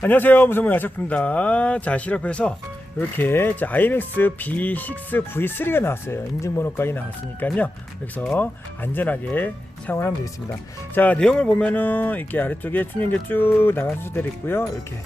안녕하세요. 무슨모 야식입니다. 자 실업해서 이렇게 자, IMAX B6 V3가 나왔어요. 인증번호까지 나왔으니까요. 여기서 안전하게 사용을 하면 되겠습니다. 자 내용을 보면은 이렇게 아래쪽에 충전기 쭉 나간 순서대로 있고요. 이렇게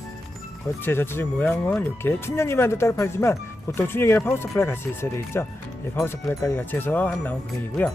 거체 전체적인 모양은 이렇게 충전기만도 따로 팔지만 보통 충전기랑 파워 서플라이 같이 있어야 되겠죠? 예, 파워 서플라이까지 같이 해서 한 나온 금액이고요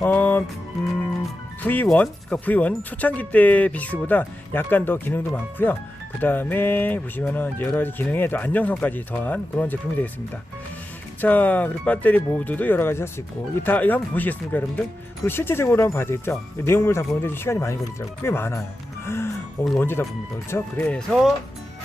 어, 음, V1 그러니까 V1 초창기 때 B6보다 약간 더 기능도 많고요 그 다음에 보시면은 여러 가지 기능에 또 안정성까지 더한 그런 제품이 되겠습니다. 자, 그리고 배터리 모드도 여러 가지 할 수 있고, 이 다, 이거 한번 보시겠습니까, 여러분들? 그리고 실제적으로 한번 봐야 되겠죠? 내용물 다 보는데 좀 시간이 많이 걸리더라고요. 꽤 많아요. 어, 이거 언제 다 봅니까? 그렇죠? 그래서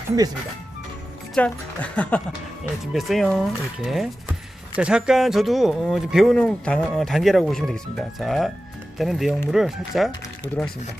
준비했습니다. 짠! 예, 준비했어요. 이렇게. 자, 잠깐 저도 어, 좀 배우는 단, 어, 단계라고 보시면 되겠습니다. 자, 일단은 내용물을 살짝 보도록 하겠습니다.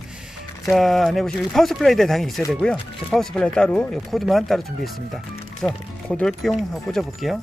자 안에 보시면 파워 서플라이대 당연히 있어야 되고요. 자, 파워 서플라이 따로 이 코드만 따로 준비했습니다. 그래서 코드를 뿅 하고 꽂아 볼게요.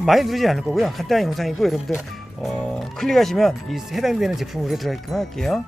많이 누르지 않을 거고요. 간단한 영상이고 여러분들 어, 클릭하시면 이 해당되는 제품으로 들어가게끔 할게요.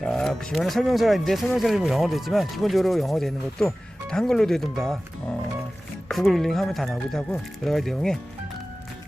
자 보시면 설명서가 있는데 설명서는 뭐 영어로 되지만 기본적으로 영어로 되는 것도 다 한글로 되든 다. 어, 구글 링 하면 다 나오기도 하고 여러 가지 내용에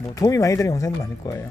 뭐 도움이 많이 되는 영상도 많을 거예요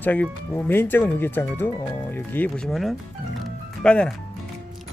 자 여기 뭐 메인 짝은 여기 있잖아도 어, 여기 보시면은 음, 바나나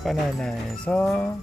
바나나에서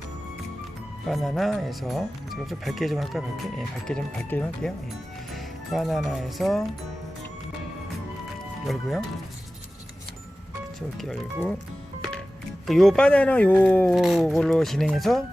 바나나에서 제가 좀 밝게 좀 할까요? 밝게? 예, 밝게 좀 밝게 좀 할게요. 예. 바나나에서 열고요. 이렇게 열고 요 바나나 요걸로 진행해서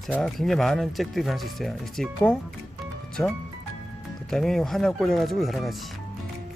자 굉장히 많은 잭들이 변할 수 있어요. 있을 수 있고 그쵸? 그 다음에 하나 꽂아가지고 여러 가지.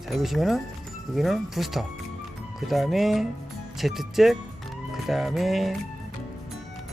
자 여기 보시면은 여기는 부스터 그 다음에 Z잭 그 다음에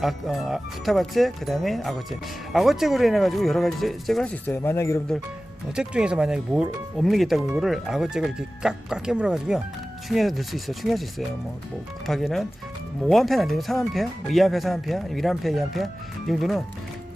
아, 어, 후타바잭 그 다음에 악어잭. 악어잭으로 인해 가지고 여러 가지 잭- 잭을 할 수 있어요. 만약 여러분들 어, 잭 중에서 만약에 뭘 없는 게 있다고 이거를 악어잭을 이렇게 깍, 깍 깨물어 가지고요. 충전해서 넣을 수 있어 충전할 수 있어요. 뭐, 뭐 급하게는 뭐 5A 안 되면 3A 뭐 2A 3A 1A 2A 이 정도는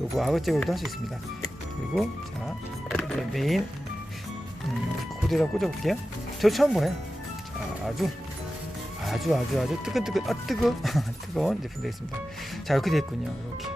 요거 악어잭으로도 할 수 있습니다 그리고 자 메인 음, 코드에다 꽂아 볼게요 저 처음 보네 자 아주 아주 아주 아주 뜨끈뜨끈 아 뜨거 뜨거운 제품 되겠습니다. 자 이렇게 됐군요. 이렇게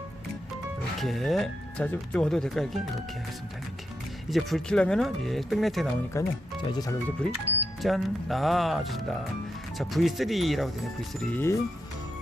이렇게 자좀 좀 얻어도 될까요? 이렇게 이렇게 하겠습니다. 이렇게 이제 불 켜려면은 예 백라이트에 나오니까요. 자 이제 잘 나오죠 불이 짠 나와주신다. 자 V3라고 되네 V3.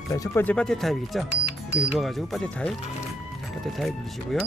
그다음 첫 번째 배터리 타입이겠죠? 이렇게 눌러가지고 배터리 타입 자, 배터리 타입 누르시고요.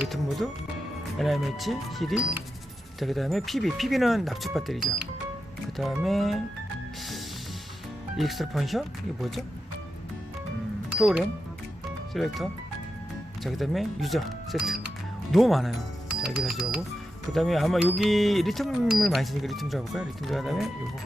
어, 리튬 모드 NIMH CD 자 그다음에 PB PB는 납축 배터리죠. 그 다음에 익스트라 펀션? 이게 뭐죠? 음, 프로그램 셀렉터. 자 그 다음에 유저 세트. 너무 많아요. 자 이게 다시 오고. 그 다음에 아마 여기 리튬을 많이 쓰니까 리튬 들어볼까요? 리튬 들어간 다음에 요거.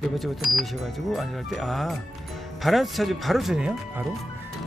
네 번째 버튼 누르셔가지고 안전할 때아 바란스 차지 바로 주네요. 바로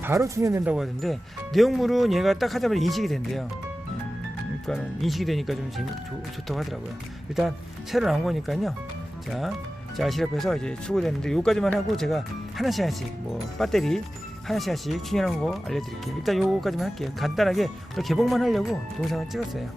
바로 충전된다고 하던데 내용물은 얘가 딱 하자마자 인식이 된대요 음, 그러니까는 인식이 되니까 좀 재미, 좋, 좋다고 하더라고요 일단 새로 나온 거니까요 자, 자 시럽해서 이제 추구되는데 요까지만 하고 제가 하나씩 하나씩 뭐 배터리 하나씩 하나씩 충전하는 거 알려드릴게요. 일단 요거까지만 할게요. 간단하게 오늘 개봉만 하려고 동영상을 찍었어요.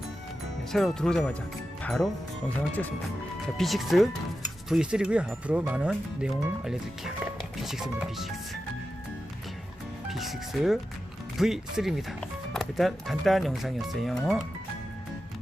네, 새로 들어오자마자 바로 영상을 찍었습니다. 자, B6 V3고요. 앞으로 많은 내용 알려드릴게요. B6입니다. B6. 이렇게. B6 V3입니다. 일단 간단한 영상이었어요.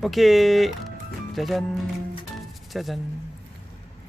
오케이. 짜잔. 짜잔.